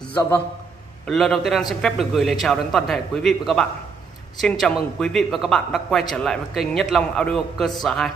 Dạ vâng. Lần đầu tiên anh xin phép được gửi lời chào đến toàn thể quý vị và các bạn. Xin chào mừng quý vị và các bạn đã quay trở lại với kênh Nhất Long Audio cơ sở 2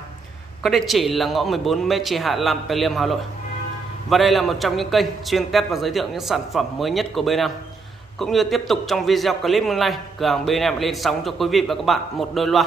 Có địa chỉ là ngõ 14 Mê Trì Hạ Lam Pê Liêm, Hà Nội. Và đây là một trong những kênh chuyên test và giới thiệu những sản phẩm mới nhất của bên em Cũng như tiếp tục trong video clip hôm nay, Cửa hàng bên em lên sóng cho quý vị và các bạn một đôi loa.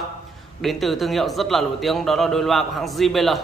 Đến từ thương hiệu rất là nổi tiếng, đó là đôi loa của hãng JBL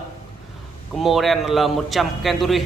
của Model là 100 Kenturi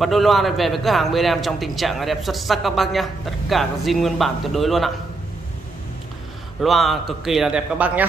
và đôi loa này về với cửa hàng bên em trong tình trạng đẹp xuất sắc các bác nhé tất cả các zin nguyên bản tuyệt đối luôn ạ. Loa cực kỳ là đẹp các bác nhé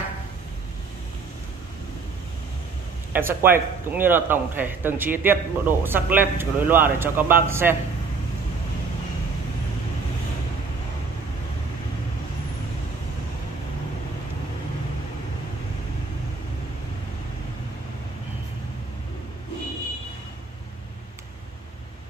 em sẽ quay cũng như là tổng thể từng chi tiết, bộ độ sắc nét của đôi loa để cho các bác xem.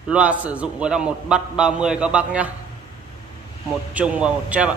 Loa sử dụng với là một bắt 30 các bác nhá. Một chung và một chép ạ.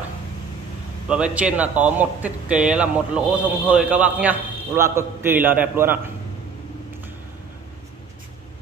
Và bên trên là có một thiết kế là một lỗ thông hơi các bác nhá. Loa cực kỳ là đẹp luôn ạ.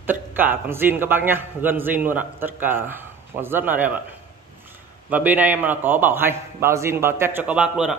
Tất cả còn zin các bác nhá gần zin luôn ạ. Tất cả còn rất là đẹp ạ. Và bên em là có bảo hành, bao zin, bao test cho các bác luôn ạ.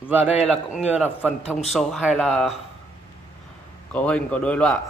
Và đây là cũng như là phần thông số hay là cấu hình của đôi loa.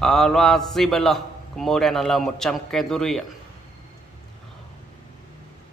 À, loa JBL model là 100 Kenturi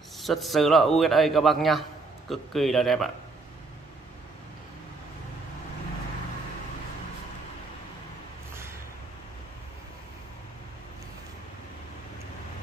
xuất xứ là USA các bác nha cực kỳ là đẹp ạ.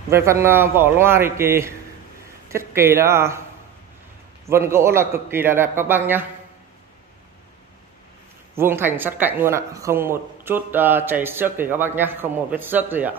Về phần à, vỏ loa thì kỳ thiết kế là vân gỗ là cực kỳ là đẹp các bác nhá. Vuông thành sát cạnh luôn ạ không một chút uh, chảy xước thì các bác nhá không một vết xước gì ạ.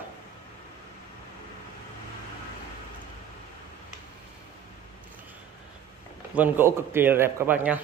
Vân gỗ cực kỳ là đẹp các bác nhá.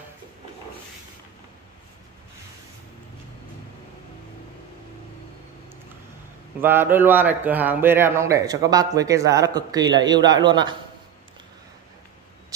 Và đôi loa này cửa hàng berem đang để cho các bác với cái giá là cực kỳ là ưu đãi luôn ạ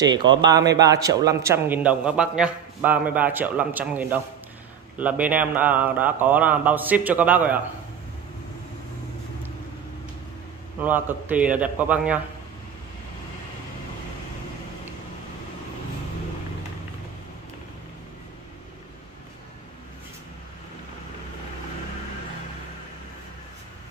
chỉ có 33 triệu 500 nghìn đồng các bác nhé 33 triệu 500 nghìn đồng. Là bên em đã, đã có là bao ship cho các bác rồi ạ. À. loa cực kỳ là đẹp các bác nhá.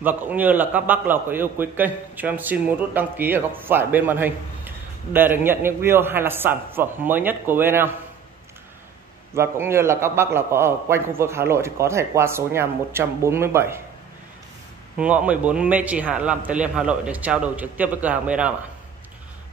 Và cũng như là các bác nào có yêu quý kênh, cho em xin muốn nút đăng ký ở góc phải bên màn hình để được nhận những video hay là sản phẩm mới nhất của bên em. Và cũng như là các bác là có ở quanh khu vực Hà Nội thì có thể qua số nhà 147 ngõ 14 Mê Trì Hạ Lam Tây Liêm, Hà Nội để trao đổi trực tiếp với cửa hàng bên em ạ.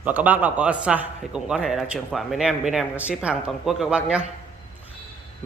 Và các bác nào có ở xa thì cũng có thể là chuyển khoản bên em bên em có ship hàng toàn quốc các bác nhé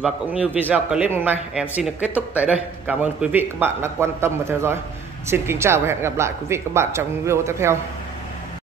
và cũng như video clip hôm nay em xin được kết thúc tại đây. Cảm ơn quý vị các bạn đã quan tâm và theo dõi. Xin kính chào và hẹn gặp lại quý vị các bạn trong video tiếp theo.